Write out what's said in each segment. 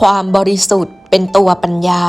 ความบริสุทธิ์เป็นตัวปัญญา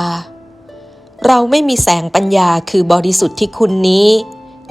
เราไม่มีแสงปัญญาคือบริสุทธิ์ที่คุณนี้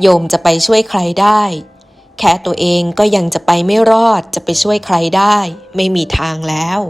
โยมจะไปช่วยใครได้ แค่ตัวเองก็ยังจะไปไม่รอดจะไปช่วยใครได้ ไม่มีทางแล้ว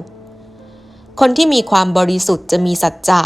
คนที่มีความบริสุทธิ์จะมีสัจจะ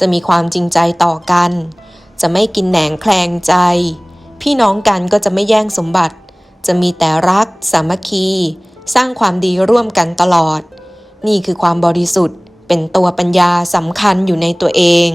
จะมีความจริงใจต่อกัน จะไม่กินแหนงแคลงใจ พี่น้องกันก็จะไม่แย่งสมบัติ จะมีแต่รัก สามัคคี สร้างความดีร่วมกันตลอด นี่คือความบริสุทธิ์ เป็นตัวปัญญาสำคัญอยู่ในตัวเอง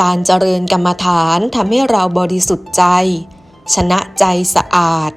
การเจริญกรรมฐานทำให้เราบริสุทธิ์ใจ ชนะใจสะอาด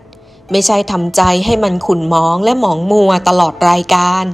ไม่ใช่ทำใจให้มันขุ่นมองและหมองมัวตลอดรายการ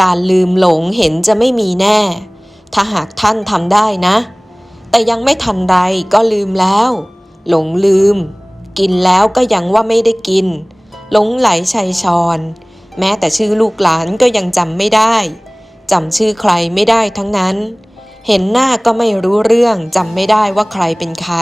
การลืมหลงเห็นจะไม่มีแน่ ถ้าหากท่านทำได้นะ แต่ยังไม่ทันไรก็ลืมแล้ว หลงลืม กินแล้วก็ยังว่าไม่ได้กินหลงไหลชัยชอน แม้แต่ชื่อลูกหลานก็ยังจำไม่ได้จำชื่อใครไม่ได้ทั้งนั้น เห็นหน้าก็ไม่รู้เรื่องจำไม่ได้ว่าใครเป็นใคร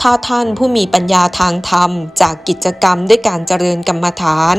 ถ้าท่านผู้มีปัญญาทางธรรมจากกิจกรรมด้วยการเจริญกรรมฐาน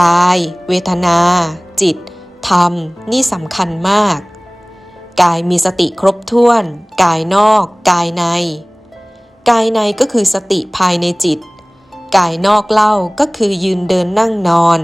กาย เวทนา จิต ธรรม นี่สำคัญมาก กายมีสติครบถ้วน กายนอก กายใน กายในก็คือสติภายในจิต กายนอกเล่าก็คือยืนเดินนั่งนอน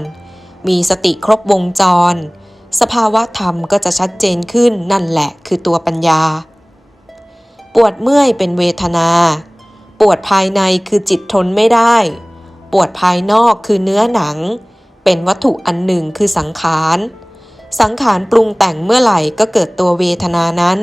มีสติครบวงจร สภาวะธรรมก็จะชัดเจนขึ้นนั่นแหละคือตัวปัญญา ปวดเมื่อยเป็นเวทนา ปวดภายในคือจิตทนไม่ได้ ปวดภายนอกคือเนื้อหนัง เป็นวัตถุอันหนึ่งคือสังขาร สังขารปรุงแต่งเมื่อไหร่ก็เกิดตัวเวทนานั้น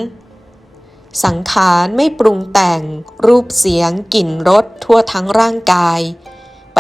สังขารไม่ปรุงแต่ง รูปเสียงกลิ่นรสทั่วทั้งร่างกาย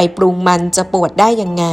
ไปปรุงมันจะปวดได้ยังไง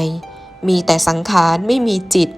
มีแต่สังขารไม่มีจิต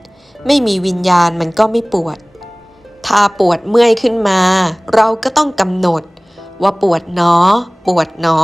ไม่มีวิญญาณมันก็ไม่ปวด ถ้าปวดเมื่อยขึ้นมา เราก็ต้องกำหนด ว่าปวดหนอ ปวดหนอ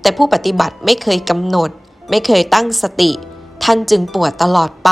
แต่ผู้ปฏิบัติไม่เคยกำหนด ไม่เคยตั้งสติ ท่านจึงปวดตลอดไป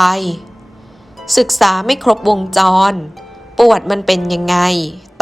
ศึกษาไม่ครบวงจร ปวดมันเป็นยังไง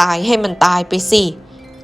ตายให้มันตายไปสิ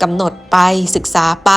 กำหนดไปศึกษาไป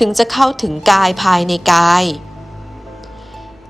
ถึงจะเข้าถึงกายภายในกาย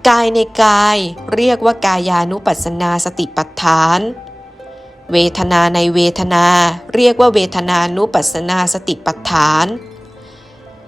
กายในกายเรียกว่ากายานุปัสสนาสติปัฏฐาน เวทนาในเวทนา เรียกว่าเวทนานุปัสสนาสติปัฏฐาน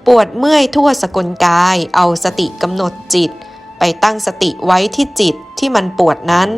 ปวดเมื่อยทั่วสกลกายเอาสติกำหนดจิต ไปตั้งสติไว้ที่จิตที่มันปวดนั้น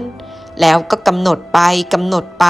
แล้วก็กำหนดไปกำหนดไป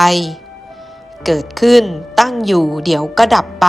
เกิดขึ้นตั้งอยู่เดี๋ยวก็ดับไป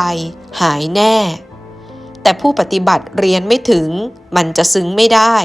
หายแน่ แต่ผู้ปฏิบัติเรียนไม่ถึงมันจะซึ้งไม่ได้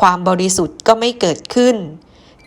ความบริสุทธิ์ก็ไม่เกิดขึ้น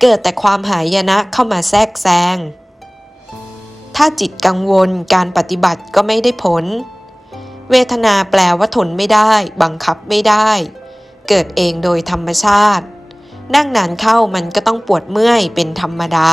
เกิดแต่ความหายนะเข้ามาแทรกแซง ถ้าจิตกังวลการปฏิบัติก็ไม่ได้ผล เวทนาแปลว่าทนไม่ได้ บังคับไม่ได้ เกิดเองโดยธรรมชาติ นั่งนานเข้ามันก็ต้องปวดเมื่อยเป็นธรรมดา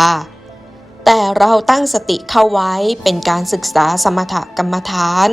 แต่เราตั้งสติเข้าไว้เป็นการศึกษาสมถกรรมฐาน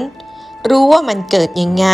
รู้ว่ามันเกิดยังไง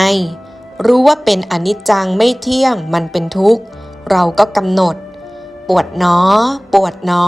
รู้ว่าเป็นอนิจจังไม่เที่ยงมันเป็นทุกข์ เราก็กำหนด ปวดหนอ ปวดหนอ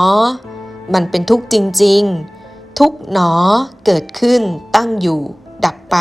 มันเป็นทุกข์จริง ๆ ทุกหนอเกิดขึ้นตั้งอยู่ ดับไป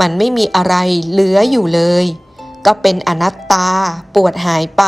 มันไม่มีอะไรเหลืออยู่เลย ก็เป็นอนัตตา ปวดหายไป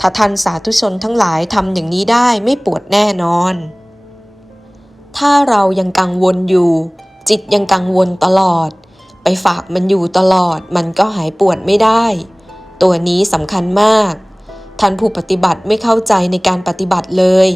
ถ้าท่านสาธุชนทั้งหลายทำอย่างนี้ได้ไม่ปวดแน่นอน ถ้าเรายังกังวลอยู่ จิตยังกังวลตลอด ไปฝากมันอยู่ตลอด มันก็หายปวดไม่ได้ ตัวนี้สำคัญมาก ท่านผู้ปฏิบัติไม่เข้าใจในการปฏิบัติเลย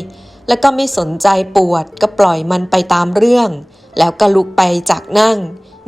แล้วก็ไม่สนใจปวดก็ปล่อยมันไปตามเรื่อง แล้วก็ลุกไปจากนั่ง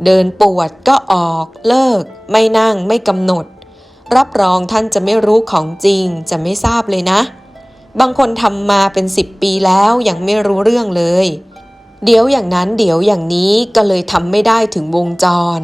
เดินปวดก็ออก เลิก ไม่นั่งไม่กำหนด รับรองท่านจะไม่รู้ของจริงจะไม่ทราบเลยนะ บางคนทำมาเป็นสิบปีแล้วยังไม่รู้เรื่องเลย เดี๋ยวอย่างนั้นเดี๋ยวอย่างนี้ก็เลยทำไม่ได้ถึงวงจร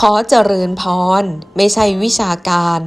ขอเจริญพร ไม่ใช่วิชาการ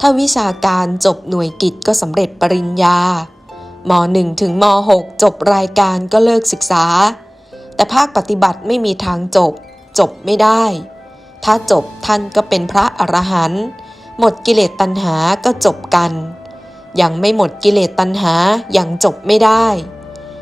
ถ้าวิชาการจบหน่วยกิจก็สำเร็จปริญญาม1ถึงม6จบรายการก็เลิกศึกษา แต่ภาคปฏิบัติไม่มีทางจบ จบไม่ได้ ถ้าจบท่านก็เป็นพระอรหันต์หมดกิเลสตัณหาก็จบกัน ยังไม่หมดกิเลสตัณหายังจบไม่ได้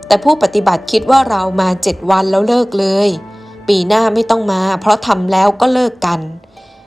แต่ผู้ปฏิบัติคิดว่าเรามาเจ็ดวันแล้วเลิกเลย ปีหน้าไม่ต้องมา เพราะทำแล้วก็เลิกกัน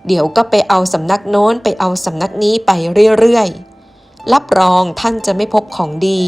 เดี๋ยวก็ไปเอาสำนักโน้นไปเอาสำนักนี้ไปเรื่อยๆ รับรองท่านจะไม่พบของดี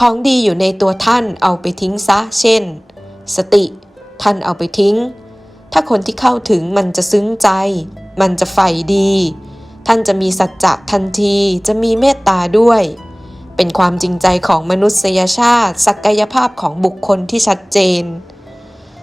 ของดีอยู่ในตัวท่านเอาไปทิ้งซะ เช่น สติ ท่านเอาไปทิ้ง ถ้าคนที่เข้าถึงมันจะซึ้งใจ มันจะใฝ่ดี ท่านจะมีสัจจะทันที จะมีเมตตาด้วย เป็นความจริงใจของมนุษยชาติ ศักยภาพของบุคคลที่ชัดเจน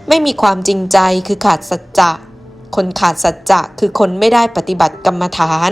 ไม่มีความจริงใจคือขาดสัจจะ คนขาดสัจจะคือคนไม่ได้ปฏิบัติกรรมฐาน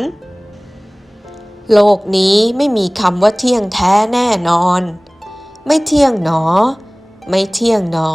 โลกนี้ไม่มีคำว่าเที่ยงแท้แน่นอน ไม่เที่ยงหนอ ไม่เที่ยงหนอ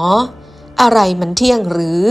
อะไรมันเที่ยงหรือ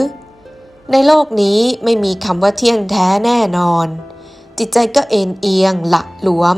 ในโลกนี้ไม่มีคำว่าเที่ยงแท้แน่นอน จิตใจก็เอ็นเอียงหละหลวม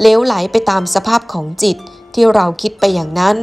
เลี้ยวไหลไปตามสภาพของจิตที่เราคิดไปอย่างนั้น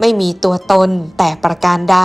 ไม่มีตัวตนแต่ประการใด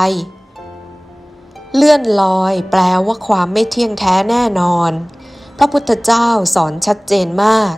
เลื่อนลอยแปลว่าความไม่เที่ยงแท้แน่นอน พระพุทธเจ้าสอนชัดเจนมาก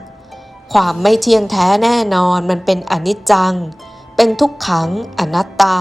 ความไม่เที่ยงแท้แน่นอนมันเป็นอนิจจัง เป็นทุกขังอนัตตา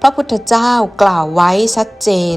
พระพุทธเจ้ากล่าวไว้ชัดเจน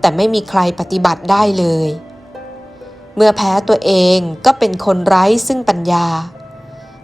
แต่ไม่มีใครปฏิบัติได้เลยเมื่อแพ้ตัวเองก็เป็นคนไร้ซึ่งปัญญา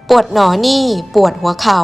ปวดหนอนี่ปวดหัวเขา่า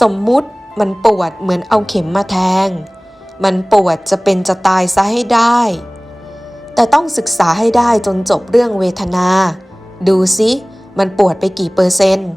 สมมุติมันปวดเหมือนเอาเข็มมาแทง มันปวดจะเป็นจะตายซะให้ได้ แต่ต้องศึกษาให้ได้จนจบเรื่องเวทนา ดูซิมันปวดไปกี่เปอร์เซนต์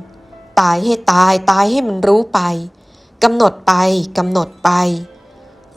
ตายให้ตายตายให้มันรู้ไปกำหนดไปกำหนดไป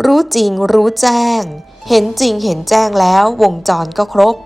รู้จริงรู้แจ้ง เห็นจริงเห็นแจ้งแล้ววงจรก็ครบ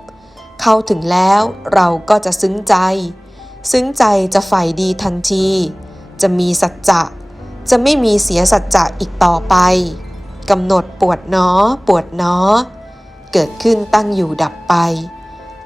เข้าถึงแล้วเราก็จะซึ้งใจ ซึ้งใจจะฝ่ายดีทันที จะมีสัจจะ จะไม่มีเสียสัจจะอีกต่อไปกำหนดปวดเนอปวดเนอเกิดขึ้นตั้งอยู่ดับไป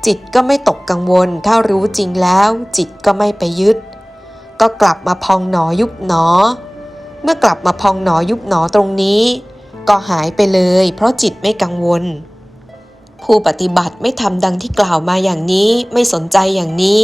จิตก็ไม่ตกกังวลถ้ารู้จริงแล้ว จิตก็ไม่ไปยึด ก็กลับมาพองหนอยุบหนอ เมื่อกลับมาพองหนอยุบหนอตรงนี้ ก็หายไปเลย เพราะจิตไม่กังวล ผู้ปฏิบัติไม่ทำดังที่กล่าวมาอย่างนี้ไม่สนใจอย่างนี้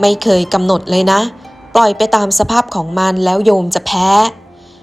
ไม่เคยกำหนดเลยนะ ปล่อยไปตามสภาพของมันแล้วโยมจะแพ้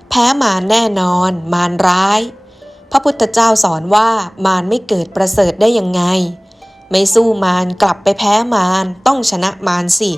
แพ้มารแน่นอน มารร้าย พระพุทธเจ้าสอนว่ามารไม่เกิดประเสริฐได้ยังไง ไม่สู้มารกลับไปแพ้มารต้องชนะมารสิ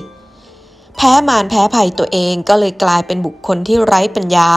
แพ้มารแพ้ภัยตัวเองก็เลยกลายเป็นบุคคลที่ไร้ปัญญา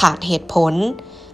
ขาดเหตุผล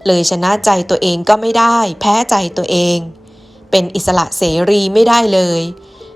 เลยชนะใจตัวเองก็ไม่ได้ แพ้ใจตัวเอง เป็นอิสระเสรีไม่ได้เลย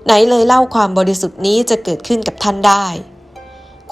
ไหนเลยเล่าความบริสุทธิ์นี้จะเกิดขึ้นกับท่านได้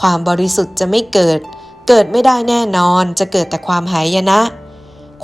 ความบริสุทธิ์จะไม่เกิด เกิดไม่ได้แน่นอนจะเกิดแต่ความหายนะ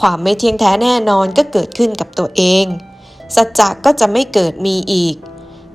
ความไม่เที่ยงแท้แน่นอนก็เกิดขึ้นกับตัวเอง สัจจะก็จะไม่เกิดมีอีก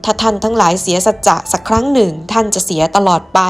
ถ้าท่านทั้งหลายเสียสัจจะสักครั้งหนึ่งท่านจะเสียตลอดไป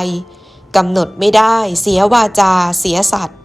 กำหนดไม่ได้ เสียวาจา เสียสัตว์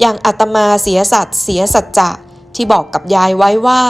อย่างอาตมาเสียสัตว์เสียสัจจะที่บอกกับยายไว้ว่า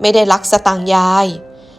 ไม่ได้ลักสตังยาย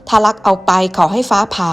ถ้าลักเอาไปขอให้ฟ้าผ่า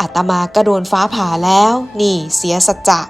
อาตมาก็โดนฟ้าผ่าแล้ว นี่เสียสัจจะ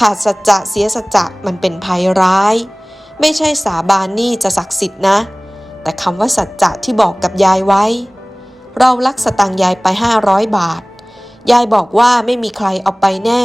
ขาดสัจจะเสียสัจจะมันเป็นภัยร้าย ไม่ใช่สาบานนี่จะศักดิ์สิทธิ์นะ แต่คำว่าสัจจะที่บอกกับยายไว้ เราลักสตังยายไป 500 บาท ยายบอกว่าไม่มีใครเอาไปแน่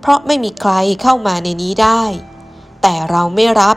เพราะไม่มีใครเข้ามาในนี้ได้ แต่เราไม่รับ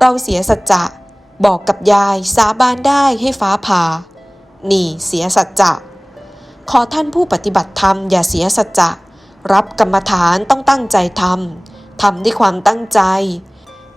เราเสียสัจจะ บอกกับยายสาบานได้ให้ฟ้าผ่า นี่เสียสัจจะ ขอท่านผู้ปฏิบัติธรรมอย่าเสียสัจจะ รับกรรมฐานต้องตั้งใจทำทำด้วยความตั้งใจ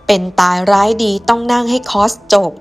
เป็นตายร้ายดีต้องนั่งให้คอสจบ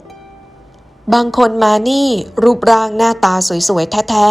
บางคนมานี่รูปร่างหน้าตาสวยๆ แท้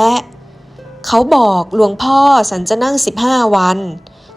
ๆ เขาบอกหลวงพ่อสันจะนั่ง 15 วัน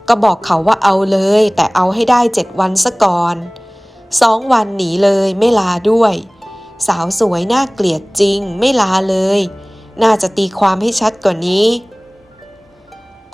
ก็บอกเขาว่าเอาเลย แต่เอาให้ได้ 7 วันซะก่อนสองวันหนีเลยไม่ลาด้วย สาวสวยน่าเกลียดจริงไม่ลาเลย น่าจะตีความให้ชัดกว่านี้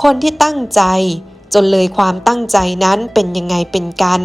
คนที่ตั้งใจจนเลยความตั้งใจนั้นเป็นยังไงเป็นกัน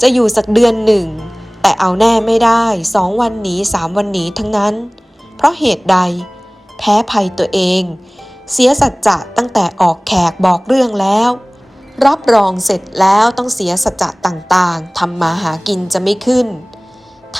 จะอยู่สักเดือนหนึ่ง แต่เอาแน่ไม่ได้สองวันหนีสามวันหนีทั้งนั้น เพราะเหตุใด แพ้ภัยตัวเอง เสียสัจจะตั้งแต่ออกแขกบอกเรื่องแล้ว รับรองเสร็จแล้วต้องเสียสัจจะต่างๆทำมาหากินจะไม่ขึ้น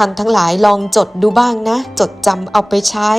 ท่านทั้งหลายลองจดดูบ้างนะ จดจำเอาไปใช้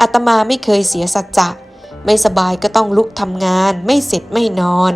อาตมาไม่เคยเสียสัจจะ ไม่สบายก็ต้องลุกทำงาน ไม่เสร็จไม่นอน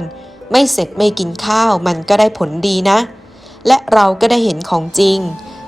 ไม่เสร็จไม่กินข้าวมันก็ได้ผลดีนะ และเราก็ได้เห็นของจริง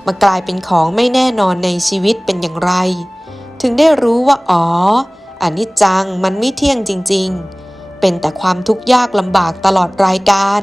มากลายเป็นของไม่แน่นอนในชีวิตเป็นอย่างไร ถึงได้รู้ว่าอ๋ออนิจจังมันไม่เที่ยงจริง ๆ เป็นแต่ความทุกข์ยากลำบากตลอดรายการ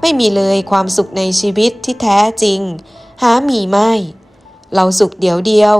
ไม่มีเลยความสุขในชีวิตที่แท้จริง หามีไม่ เราสุขเดียวเดียว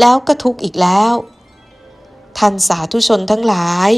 แล้วก็ทุกข์อีกแล้ว ท่านสาธุชนทั้งหลาย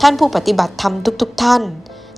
ท่านผู้ปฏิบัติธรรมทุกๆทท่าน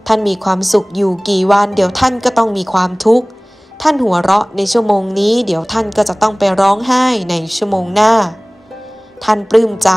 ท่านมีความสุขอยู่กี่วันเดี๋ยวท่านก็ต้องมีความทุกข์ ท่านหัวเราะในชั่วโมงนี้ เดี๋ยวท่านก็จะต้องไปร้องไห้ในชั่วโมงหน้า ท่านปลื้มใจ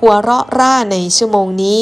หัวเราะร่าในชั่วโมงนี้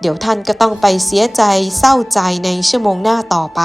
เดี๋ยวท่านก็ต้องไปเสียใจเศร้าใจในชั่วโมงหน้าต่อไป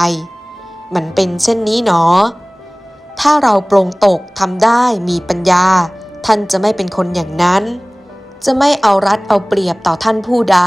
มันเป็นเช่นนี้หนอ ถ้าเราปลงตกทำได้มีปัญญา ท่านจะไม่เป็นคนอย่างนั้น จะไม่เอารัดเอาเปรียบต่อท่านผู้ใด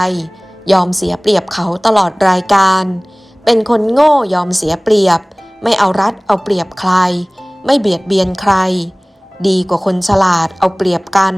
ยอมเสียเปรียบเขาตลอดรายการ เป็นคนโง่ยอมเสียเปรียบ ไม่เอารัดเอาเปรียบใคร ไม่เบียดเบียนใคร ดีกว่าคนฉลาดเอาเปรียบกัน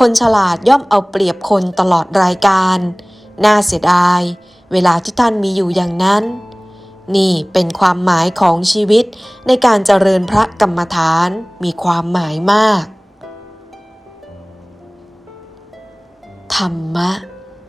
คนฉลาดย่อมเอาเปรียบคนตลอดรายการ น่าเสียดาย เวลาที่ท่านมีอยู่อย่างนั้น นี่เป็นความหมายของชีวิตในการเจริญพระกรรมฐานมีความหมายมาก ธรรมะ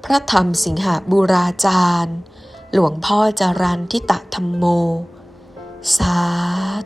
พระธรรมสิงหบูราจารย์ หลวงพ่อจรันทิตะธรรมโม สา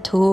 ธุ